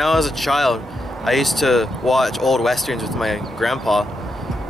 I was a child, I used to watch old westerns with my grandpa.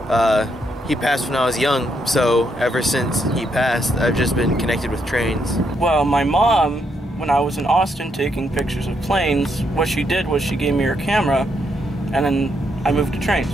Uh, he passed when I was young, so ever since he passed, I've just been connected with trains. Well, my mom, when I was in Austin taking pictures of planes, what she did was she gave me her camera, and then I moved to trains.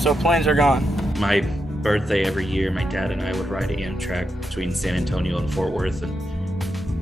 So planes are gone. My birthday every year, my dad and I would ride Amtrak between San Antonio and Fort Worth and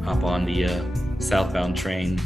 hop on the uh, southbound train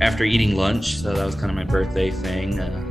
after eating lunch. So that was kind of my birthday thing. Uh,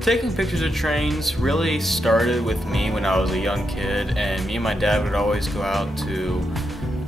Taking pictures of trains really started with me when I was a young kid, and me and my dad would always go out to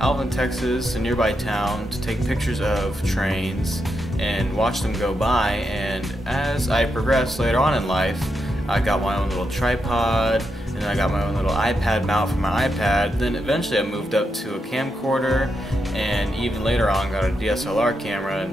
Alvin, Texas, a nearby town, to take pictures of trains and watch them go by. And as I progressed later on in life, I got my own little tripod, and I got my own little iPad mount for my iPad. Then eventually I moved up to a camcorder, and even later on got a DSLR camera.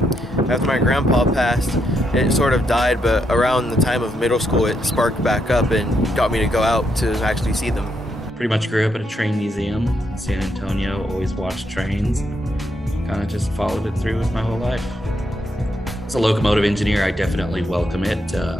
After my grandpa passed, it sort of died, but around the time of middle school, it sparked back up and got me to go out to actually see them. Pretty much grew up at a train museum in San Antonio, always watched trains, kind of just followed it through with my whole life. As a locomotive engineer, I definitely welcome it. Uh,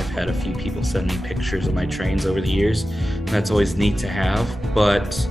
I've had a few people send me pictures of my trains over the years. That's always neat to have, but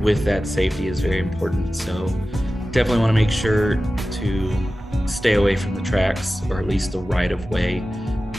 with that, safety is very important. So definitely want to make sure to stay away from the tracks or at least the right of way.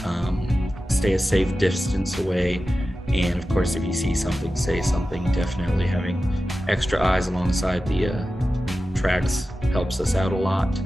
Um, stay a safe distance away. And of course, if you see something, say something. Definitely having extra eyes alongside the uh, tracks helps us out a lot.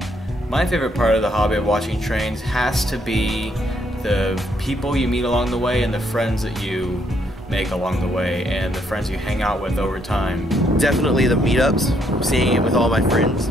My favorite part of the hobby of watching trains has to be the people you meet along the way and the friends that you make along the way and the friends you hang out with over time. Definitely the meetups, seeing it with all my friends.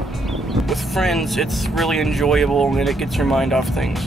With friends, it's really enjoyable and it gets your mind off things.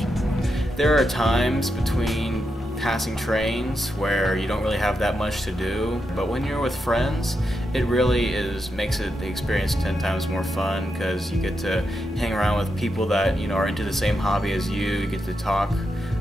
There are times between passing trains where you don't really have that much to do, but when you're with friends, it really is makes it the experience 10 times more fun because you get to hang around with people that, you know, are into the same hobby as you, you get to talk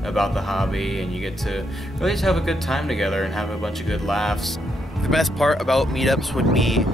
about the hobby and you get to really just have a good time together and have a bunch of good laughs. The best part about meetups would be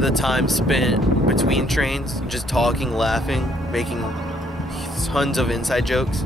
the time spent between trains, just talking, laughing, making tons of inside jokes.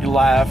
You laugh,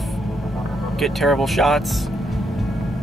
get terrible shots,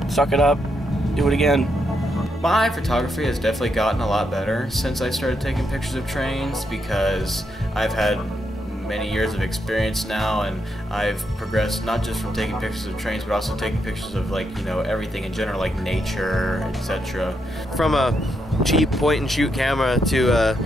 suck it up, do it again. My photography has definitely gotten a lot better since I started taking pictures of trains because I've had many years of experience now and I've progressed not just from taking pictures of trains but also taking pictures of like you know everything in general like nature etc from a cheap point and shoot camera to a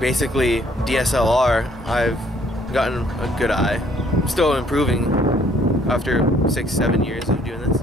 basically DSLR I've gotten a good eye. Still improving after six seven years of doing this.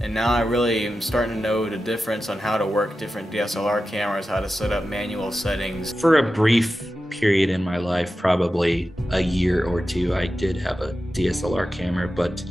And now I really am starting to know the difference on how to work different DSLR cameras, how to set up manual settings. For a brief period in my life, probably a year or two, I did have a DSLR camera, but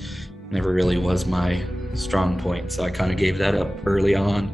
never really was my strong point. So I kind of gave that up early on.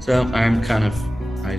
So I'm kind of, I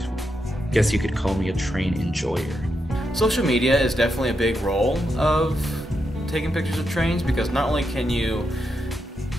guess you could call me a train enjoyer. Social media is definitely a big role of taking pictures of trains because not only can you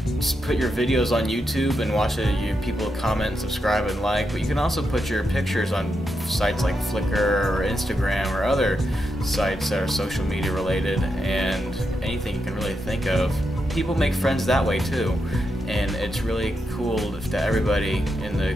just put your videos on YouTube and watch it. You people comment, subscribe, and like. But you can also put your pictures on sites like Flickr or Instagram or other sites that are social media related, and anything you can really think of. People make friends that way too, and it's really cool that everybody in the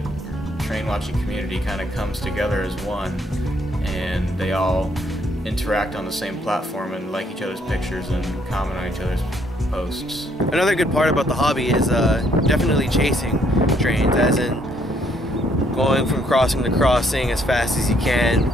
train watching community kind of comes together as one, and they all interact on the same platform and like each other's pictures and comment on each other's posts. Another good part about the hobby is uh, definitely chasing trains, as in going from crossing to crossing as fast as you can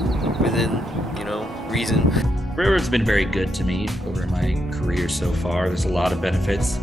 within, you know, reason. Railroad's been very good to me over my career so far. There's a lot of benefits.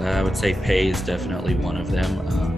Uh, I would say pay is definitely one of them. Uh,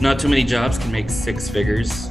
not too many jobs can make six figures,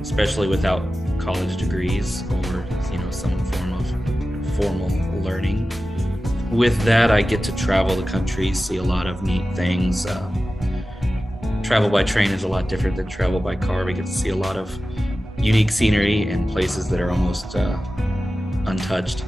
especially without college degrees or you know some form of formal learning with that, I get to travel the country, see a lot of neat things. Um, travel by train is a lot different than travel by car. We get to see a lot of unique scenery and places that are almost uh, untouched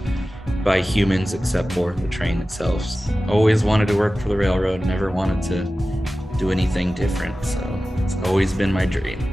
by humans except for the train itself. Always wanted to work for the railroad, never wanted to do anything different. So it's always been my dream.